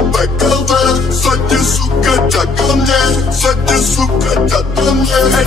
bırakıldı Sakin su kaçak anne Sakin su kaçak anne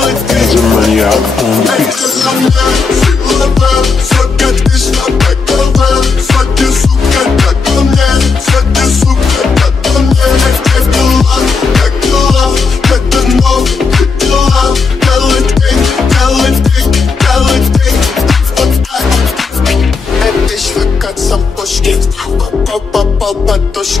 попал под дождь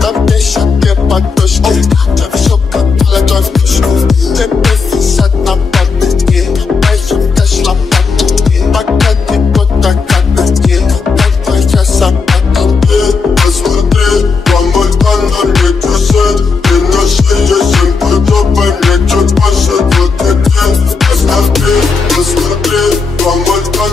Там, где еще не под дождь Тебя все катало, кровь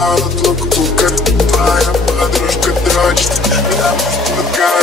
Сразу только пука Твоя подружка дрочит. Прямо в плакат